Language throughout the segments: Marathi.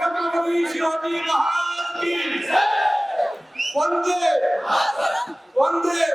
छत्रपती शिवाजी महाराज की वंदे वंदे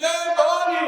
जय भवानी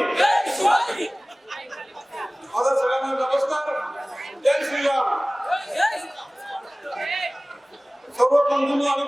माझा सगळ्यांना नमस्कार जय श्रीराम सर्व बंधूंनो आणि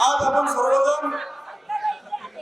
आज आपण सर्वजण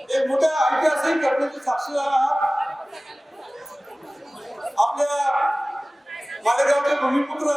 एक मोठ्या ऐतिहासिक घटनेचे साक्षीदार आहात आपल्या मालेगावचे भूमिपुत्र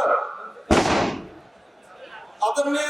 आदरणीय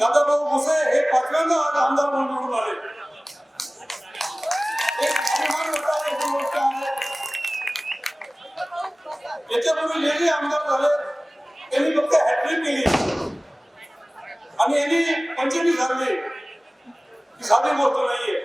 दादाभाऊ भुसे हे पाचव्यांदा आज आमदार म्हणून निवडून आले. याच्यापूर्वी जे जे आमदार झाले. त्यांनी फक्त हॅट्रिक केली. आणि यांनी पंचमी झाली ही साधी गोष्ट नाहीये.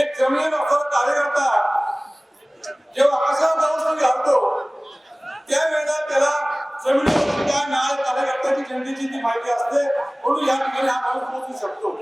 एक जमिनीवर असणारा कार्यकर्ता त्या न्याय कार्यकर्त्याची जनतेची ती माहिती असते. म्हणून या ठिकाणी हा माणूस पोहोचू शकतो.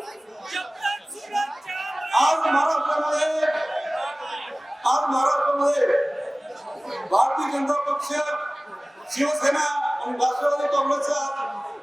आज महाराष्ट्रामध्ये आज महाराष्ट्रामध्ये भारतीय जनता पक्ष शिवसेना आणि राष्ट्रवादी काँग्रेसचा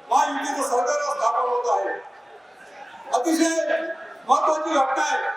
महायुतीचं सरकार स्थापन होत आहे. अतिशय महत्वाची घटना आहे.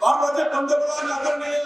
भारताचे पंतप्रधान आदरणीय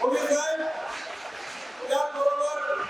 मोदी साहेब त्याचबरोबर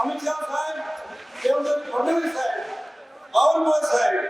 अमित शाह साहेब देवेंद्र फडणवीस साहेब बावनकुळे साहेब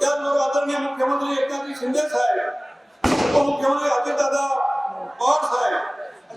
त्याचबरोबर आदरणीय मुख्यमंत्री एकनाथ शिंदे साहेब उपमुख्यमंत्री अजितदादा पवार साहेब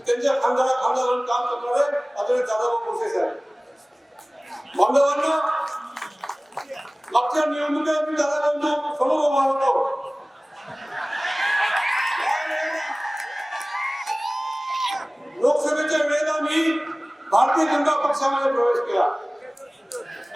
त्यांच्या खानदारा खानदारानं काम करणारे आदरणीय दादाभाऊ भुसे साहेब. बांधवांना मागच्या निवडणुकीत दादा भारतीय जनता पक्षामध्ये प्रवेश केला.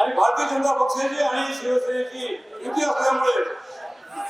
आणि भारतीय जनता पक्षाची आणि शिवसेनेची युती असल्यामुळे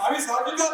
आम्ही साहजिकच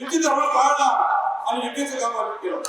युती धर्म पाळला आणि युतीचं काम आम्ही केलं.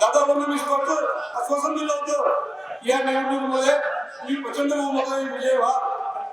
दादा म्हणून मी स्पष्ट आश्वासन दिलं होतं या निवडणुकीमध्ये मी प्रचंड बहुमताने विजय व्हा.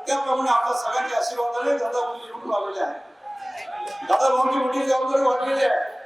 त्याप्रमाणे आपल्या सगळ्यांच्या आशीर्वादाने दादा भाऊ निवडून आलेले आहे दादा भाऊची मोठी जबाबदारी वाढलेली आहे.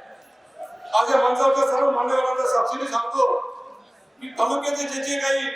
आज या मंचावरच्या सर्व मान्यवरांच्या साक्षीने सांगतो की तालुक्याचे जे जे काही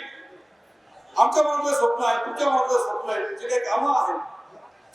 आमच्या मनातलं स्वप्न आहे तुमच्या मनातलं स्वप्न आहे जे काही कामं आहेत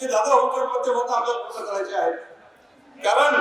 ते दादा भाऊच्या होतं आपल्याला पूर्ण करायचे आहेत. कारण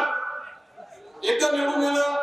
एकदा निवडून येणं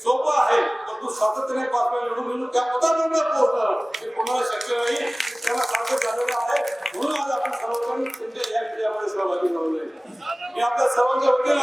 सोपं आहे परंतु सातत्याने पाच वेळा निवडून येणं त्या पदापर्यंत पोहोचणं हे कोणाला शक्य नाही त्याला सार्थक झालेलं आहे. म्हणून आज आपण सर्वजण तुमच्या या विजयामध्ये सहभागी झालो आहे मी आपल्या सर्वांच्या वतीनं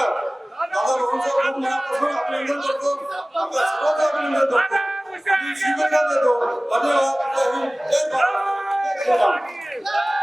दादा भाऊंचं खूप मनापासून अभिनंदन करतो. आपल्या सर्वांचं अभिनंदन करतो. आणि शुभेच्छा देतो धन्यवाद जय हिंद जय भारत जय श्रीराम